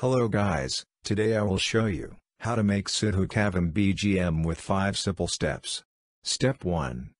Hello guys, today I will show you how to make Soodhu Kavvum BGM with 5 simple steps. Step 1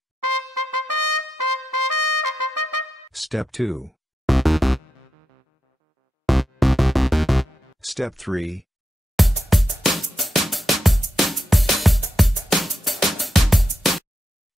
Step 2 Step 3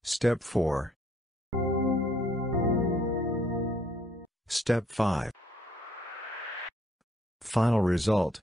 Step 4 Step 5 Final result